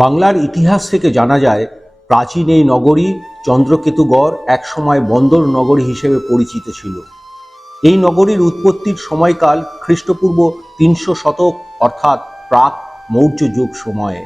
বাংলার ইতিহাস থেকে জানা যায়, প্রাচীন এই নগরী চন্দ্রকেতুগড় একসময় বন্দর নগরী হিসেবে পরিচিত ছিল। এই নগরীর উৎপত্তির সময়কাল খ্রিস্টপূর্ব তিনশো শতক, অর্থাৎ প্রাক মৌর্য যুগ সময়ে।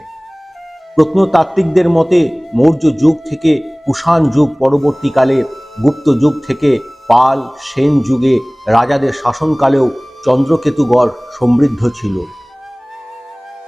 প্রত্নতাত্ত্বিকদের মতে, মৌর্য যুগ থেকে কুষাণ যুগ পরবর্তীকালে, গুপ্ত যুগ থেকে পাল, সেন যুগে রাজাদের শাসনকালেও চন্দ্রকেতুগড় সমৃদ্ধ ছিল।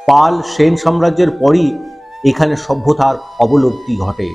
পাল, সেন সাম্রাজ্যের পরই এখানে সভ্যতার অবলব্ধি ঘটে।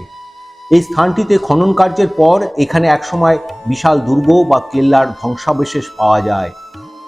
এই স্থানটিতে খনন কার্যের পর এখানে একসময় বিশাল দুর্গ বা কেল্লার ধ্বংসাবশেষ পাওয়া যায়।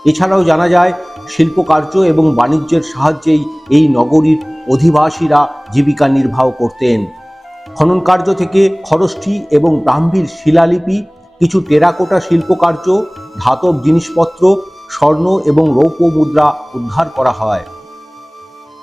এছাড়াও জানা যায়, শিল্পকার্য এবং বাণিজ্যের সাহায্যেই এই নগরীর অধিবাসীরা জীবিকা নির্বাহ করতেন। খনন কার্য থেকে খরষ্ঠী এবং ব্রাহ্মীর শিলালিপি, কিছু টেরাকোটা শিল্পকার্য, ধাতব জিনিসপত্র, স্বর্ণ এবং রৌপ্য মুদ্রা উদ্ধার করা হয়।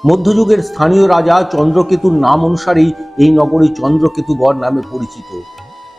মধ্যযুগের স্থানীয় রাজা চন্দ্রকেতুর নাম অনুসারেই এই নগরী চন্দ্রকেতুগড় নামে পরিচিত।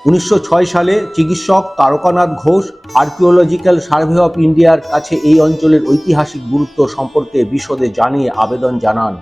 উনিশশো ছয় সালে চিকিৎসক Taraknath Ghosh archaeological survey of ইন্ডিয়ার কাছে এই অঞ্চলের ঐতিহাসিক গুরুত্ব সম্পর্কে বিশদে জানিয়ে আবেদন জানান।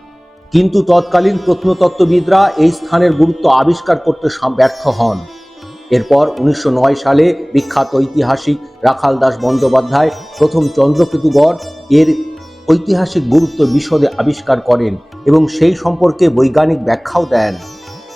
কিন্তু তৎকালীন প্রত্নতত্ত্ববিদরা এই স্থানের গুরুত্ব আবিষ্কার করতে ব্যর্থ হন। এরপর উনিশশো নয় সালে বিখ্যাত ঐতিহাসিক রাখাল দাস বন্দ্যোপাধ্যায় প্রথম চন্দ্রকেতুগড়, এর ঐতিহাসিক গুরুত্ব বিশদে আবিষ্কার করেন এবং সেই সম্পর্কে বৈজ্ঞানিক ব্যাখ্যাও দেন।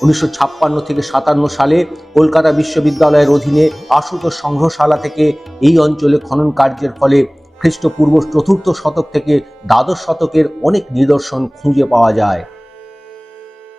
উনিশশো ছাপ্পান্ন থেকে সাতান্ন সালে কলকাতা বিশ্ববিদ্যালয়ের অধীনে আশুতোষ সংগ্রহশালা থেকে এই অঞ্চলে খনন কার্যের ফলে খ্রিস্টপূর্ব চতুর্থ শতক থেকে দ্বাদশ শতকের অনেক নিদর্শন খুঁজে পাওয়া যায়।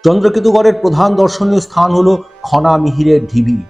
চন্দ্রকেতুগড়ের প্রধান দর্শনীয় স্থান হল খনা মিহিরের ঢিবি।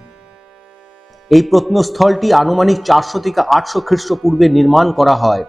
এই প্রত্নস্থলটি আনুমানিক চারশো থেকে আটশো খ্রিস্টপূর্বে নির্মাণ করা হয়।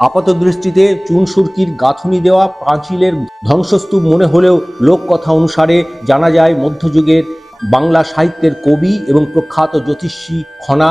আপাত দৃষ্টিতে চুনসুরকির গাঁথুনি দেওয়া পাঁচিলের ধ্বংসস্তূপ মনে হলেও লোককথা অনুসারে জানা যায়, মধ্যযুগের বাংলা সাহিত্যের কবি এবং প্রখ্যাত জ্যোতিষী খনা,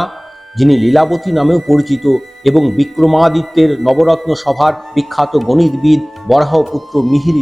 যিনি লীলাবতী নামেও পরিচিত, এবং বিক্রমাদিত্যের নবরত্ন সভার বিখ্যাত গণিতবিদ বরাহপুত্র মিহির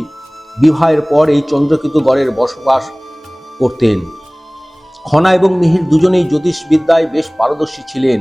বিবাহের পর এই চন্দ্রকেতু গড়ের বসবাস করতেন। খনা এবং মিহির দুজনেই জ্যোতিষবিদ্যায় বেশ পারদর্শী ছিলেন।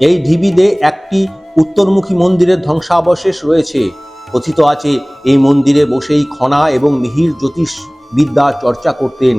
এই ঢিবিতে একটি উত্তরমুখী মন্দিরের ধ্বংসাবশেষ রয়েছে। কথিত আছে, এই মন্দিরে বসেই খনা এবং মিহির জ্যোতিষ বিদ্যা চর্চা করতেন।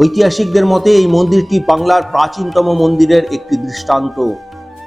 ঐতিহাসিকদের মতে এই মন্দিরটি বাংলার প্রাচীনতম মন্দিরের একটি দৃষ্টান্ত।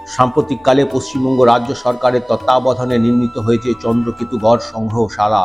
সাম্প্রতিককালে পশ্চিমবঙ্গ রাজ্য সরকারের তত্ত্বাবধানে নির্মিত হয়েছে চন্দ্রকেতুগড় সংগ্রহশালা।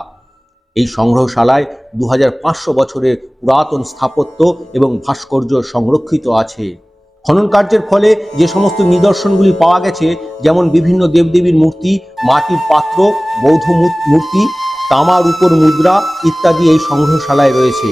এই সংগ্রহশালায় দু হাজার পাঁচশো বছরের পুরাতন স্থাপত্য এবং ভাস্কর্য সংরক্ষিত আছে। খনন কার্যের ফলে যে সমস্ত নিদর্শনগুলি পাওয়া গেছে, যেমন বিভিন্ন দেবদেবীর মূর্তি, মাটির পাত্র, বৌদ্ধ মূর্তি, তামার উপর মুদ্রা ইত্যাদি এই সংগ্রহশালায় রয়েছে।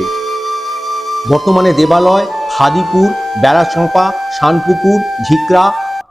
বর্তমানে দেবালয়, হাদিপুর বেড়াচাঁপা শানপুকুর, ঝিকরা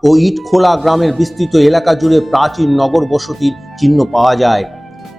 ও ইটখোলা গ্রামের বিস্তৃত এলাকা জুড়ে প্রাচীন নগর বসতির চিহ্ন পাওয়া যায়।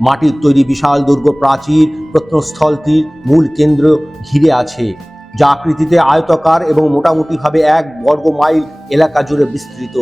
মাটির তৈরি বিশাল দুর্গ প্রাচীর, প্রত্নস্থলটির মূল কেন্দ্র ঘিরে আছে। যা আকৃতিতে আয়তকার এবং মোটামুটিভাবে এক বর্গ মাইল এলাকা জুড়ে বিস্তৃত।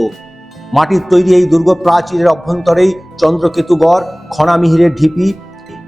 মাটির তৈরি এই দুর্গ প্রাচীরের অভ্যন্তরেই চন্দ্রকেতুগড় খনামিহিরের ঢিপি,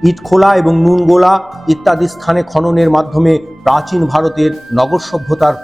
ইটখোলা এবং নুনগোলা ইত্যাদি স্থানে খননের মাধ্যমে প্রাচীন ভারতের নগর সভ্যতার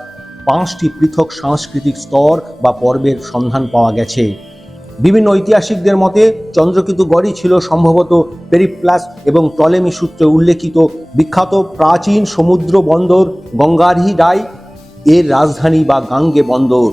পাঁচটি পৃথক সাংস্কৃতিক স্তর বা পর্বের সন্ধান পাওয়া গেছে। বিভিন্ন ঐতিহাসিকদের মতে চন্দ্রকেতু গড়ই ছিল সম্ভবত পেরিপ্লাস এবং টলেমি সূত্রে উল্লেখিত বিখ্যাত প্রাচীন সমুদ্র বন্দর গঙ্গারহি রাই এর রাজধানী বা গাঙ্গে বন্দর।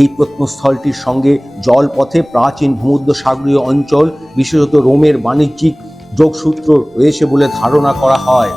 এই প্রত্নস্থলটির সঙ্গে জলপথে প্রাচীন ভূমধ্য সাগরীয় অঞ্চল, বিশেষত রোমের বাণিজ্যিক যোগসূত্র রয়েছে বলে ধারণা করা হয়।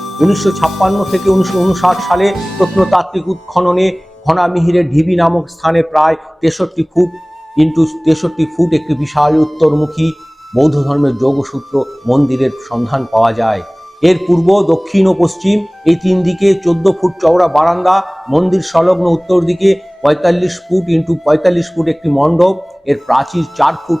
উনিশশো ছাপ্পান্ন থেকে উনিশশো উনষাট সালে প্রত্নতাত্ত্বিক উৎখননে ঘনামিহিরের ঢিবি নামক স্থানে প্রায় তেষট্টি ফুট ইন্টু তেষট্টি ফুট একটি বিশাল উত্তরমুখী বৌদ্ধ ধর্মের যোগসূত্র মন্দিরের সন্ধান পাওয়া যায়। এর পূর্ব, দক্ষিণ ও পশ্চিম এই তিন দিকে চোদ্দ ফুট চওড়া বারান্দা, মন্দির সংলগ্ন উত্তর দিকে পঁয়তাল্লিশ ফুট ইন্টু পঁয়তাল্লিশ ফুট একটি মণ্ডপ, এর প্রাচীর চার ফুট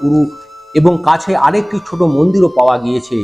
পুরু এবং কাছে আরেকটি ছোট মন্দিরও পাওয়া গিয়েছে।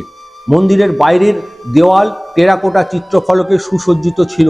মন্দিরের বাইরের দেওয়াল টেরাকোটা চিত্রফলকে সুসজ্জিত ছিল।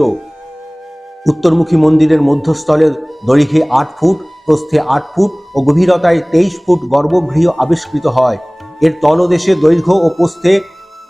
উত্তরমুখী মন্দিরের মধ্যস্থলের দৈর্ঘ্যে আট ফুট প্রস্থে আট ফুট ও গভীরতায় তেইশ ফুট গর্ভগৃহ আবিষ্কৃত হয়। এর তলদেশে দৈর্ঘ্য ও প্রস্থে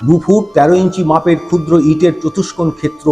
দু ফুট তেরো ইঞ্চি মাপের ক্ষুদ্র ইটের চতুষ্কোণ ক্ষেত্র।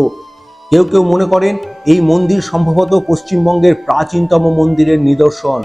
কেউ কেউ মনে করেন এই মন্দির সম্ভবত পশ্চিমবঙ্গের প্রাচীনতম মন্দিরের নিদর্শন।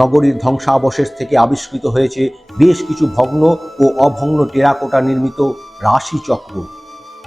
নগরীর ধ্বংসাবশেষ থেকে আবিষ্কৃত হয়েছে বেশ কিছু ভগ্ন ও অভগ্ন টেরাকোটা নির্মিত রাশিচক্র।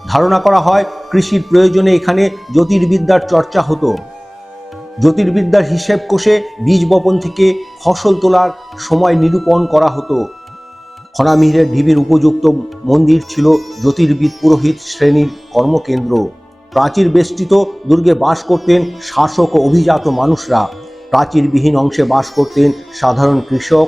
ধারণা করা হয় কৃষির প্রয়োজনে এখানে জ্যোতির্বিদ্যার চর্চা হতো। জ্যোতির্বিদ্যার হিসেব কোষে বীজ বপন থেকে ফসল তোলার সময় নিরূপণ করা হতো। খনামিহিরের ঢিবির উপযুক্ত মন্দির ছিল জ্যোতির্বিদ পুরোহিত শ্রেণির কর্মকেন্দ্র। প্রাচীর বেষ্টিত দুর্গে বাস করতেন শাসক ও অভিজাত মানুষরা। প্রাচীরবিহীন অংশে বাস করতেন সাধারণ কৃষক,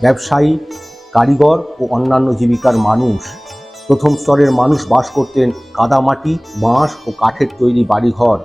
ব্যবসায়ী, কারিগর ও অন্যান্য জীবিকার মানুষ। প্রথম স্তরের মানুষ বাস করতেন কাদামাটি, বাঁশ ও কাঠের তৈরি বাড়িঘর।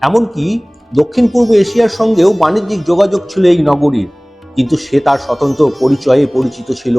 এমনকি দক্ষিণ পূর্ব এশিয়ার সঙ্গেও বাণিজ্যিক যোগাযোগ ছিল এই নগরীর, কিন্তু সে তার স্বতন্ত্র পরিচয়ে পরিচিত ছিল।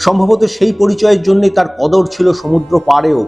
সম্ভবত সেই পরিচয়ের জন্যই তার কদর ছিল সমুদ্র পাড়েও।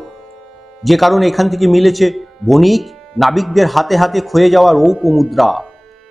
যে কারণে এখান থেকে মিলেছে বণিক, নাবিকদের হাতে হাতে ক্ষয়ে যাওয়া রৌপ মুদ্রা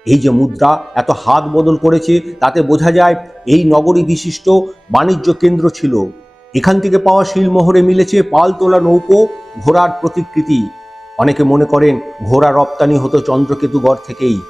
এই যে মুদ্রা এত হাত বদল করেছে, তাতে বোঝা যায় এই নগরী বিশিষ্ট বাণিজ্য কেন্দ্র ছিল। এখান থেকে পাওয়া শিলমোহরে মিলেছে পাল তোলা নৌকো ঘোড়ার প্রতিকৃতি। অনেকে মনে করেন ঘোড়া রপ্তানি হতো চন্দ্রকেতুগড় থেকেই।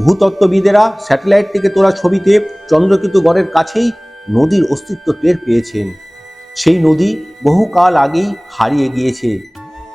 ভূতত্ত্ববিদেরা স্যাটেলাইট থেকে তোলা ছবিতে চন্দ্রকেতুগড়ের কাছেই নদীর অস্তিত্ব টের পেয়েছেন। সেই নদী বহুকাল আগেই হারিয়ে গিয়েছে।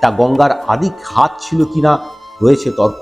তা গঙ্গার আদি হাত ছিল কিনা রয়েছে তর্ক।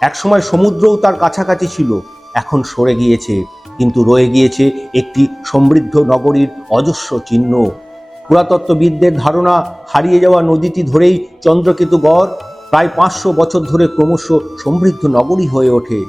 একসময় সমুদ্রও তার কাছাকাছি ছিল, এখন সরে গিয়েছে। কিন্তু রয়ে গিয়েছে একটি সমৃদ্ধ নগরীর অজস্র চিহ্ন। পুরাতত্ত্ববিদদের ধারণা, হারিয়ে যাওয়া নদীটি ধরেই চন্দ্রকেতুগড় প্রায় পাঁচশো বছর ধরে ক্রমশ সমৃদ্ধ নগরী হয়ে ওঠে।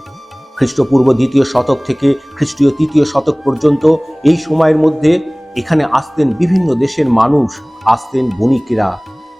খ্রিস্টপূর্ব দ্বিতীয় শতক থেকে খ্রিস্টীয় তৃতীয় শতক পর্যন্ত এই সময়ের মধ্যে এখানে আসতেন বিভিন্ন দেশের মানুষ, আসতেন বণিকেরা,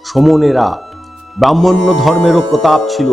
সমনেরা। ব্রাহ্মণ্য ধর্মেরও প্রতাপ ছিল।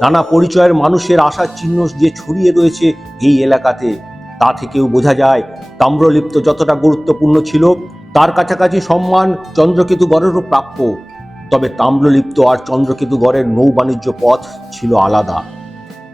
নানা পরিচয়ের মানুষের আশার চিহ্ন যে ছড়িয়ে রয়েছে এই এলাকাতে, তা থেকেও বোঝা যায়। তাম্রলিপ্ত যতটা গুরুত্বপূর্ণ ছিল তার কাছাকাছি সম্মান চন্দ্রকেতুগড়েরও প্রাপ্য। তবে তাম্রলিপ্ত আর চন্দ্রকেতুগড়ের নৌ বাণিজ্য পথ ছিল আলাদা।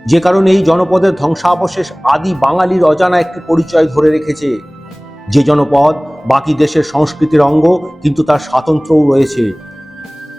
যে কারণে এই জনপদের ধ্বংসাবশেষ আদি বাঙালির অজানা একটি পরিচয় ধরে রেখেছে। যে জনপদ বাকি দেশের সংস্কৃতির অঙ্গ, কিন্তু তার স্বাতন্ত্র্যও রয়েছে।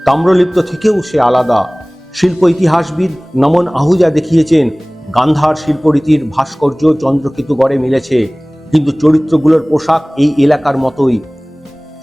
তাম্রলিপ্ত থেকেও সে আলাদা। শিল্প ইতিহাসবিদ নমন আহুজা দেখিয়েছেন, গান্ধার শিল্পরীতির ভাস্কর্য চন্দ্রকেতুগড়ে মিলেছে। কিন্তু চরিত্রগুলোর পোশাক এই এলাকার মতোই।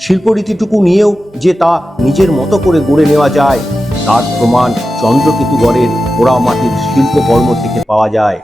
শিল্পরীতিটুকু নিয়েও যে তা নিজের মতো করে গড়ে নেওয়া যায়, তার প্রমাণ চন্দ্রকেতুগড়ের পোড়ামাটির শিল্পকর্ম থেকে পাওয়া যায়।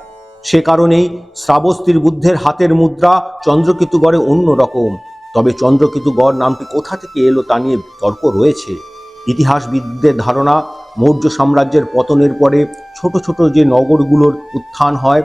সে কারণেই শ্রাবস্তীর বুদ্ধের হাতের মুদ্রা চন্দ্রকেতুগড়ে অন্য রকম। তবে চন্দ্রকেতুগড় নামটি কোথা থেকে এলো তা নিয়ে তর্ক রয়েছে। ইতিহাসবিদদের ধারণা, মৌর্য সাম্রাজ্যের পতনের পরে ছোট ছোট যে নগরগুলোর উত্থান হয়,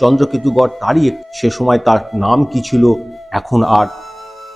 চন্দ্রকেতুগড় তারই সে সময় তার নাম কি ছিল এখন আর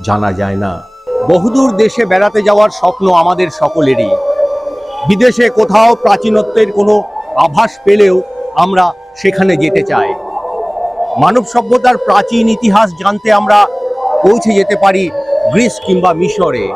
জানা যায় না। বহুদূর দেশে বেড়াতে যাওয়ার স্বপ্ন আমাদের সকলেরই। বিদেশে কোথাও প্রাচীনত্বের কোনো আভাস পেলেও আমরা সেখানে যেতে চাই। মানব সভ্যতার প্রাচীন ইতিহাস জানতে আমরা পৌঁছে যেতে পারি গ্রিস কিংবা মিশরে।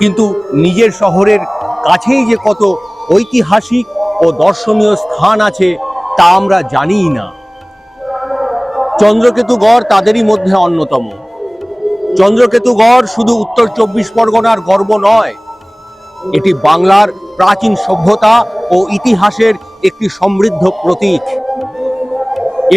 কিন্তু নিজের শহরের কাছেই যে কত ঐতিহাসিক ও দর্শনীয় স্থান আছে তা আমরা জানিই না। চন্দ্রকেতুগড় তাদেরই মধ্যে অন্যতম। চন্দ্রকেতুগড় শুধু উত্তর চব্বিশ পরগনার গর্ব নয়, এটি বাংলার প্রাচীন সভ্যতা ও ইতিহাসের একটি সমৃদ্ধ প্রতীক।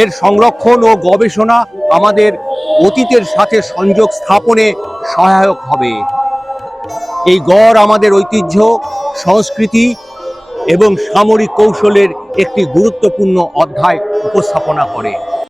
এর সংরক্ষণ ও গবেষণা আমাদের অতীতের সাথে সংযোগ স্থাপনে সহায়ক হবে। এই গড় আমাদের ঐতিহ্য, সংস্কৃতি এবং সামরিক কৌশলের একটি গুরুত্বপূর্ণ অধ্যায় উপস্থাপনা করে।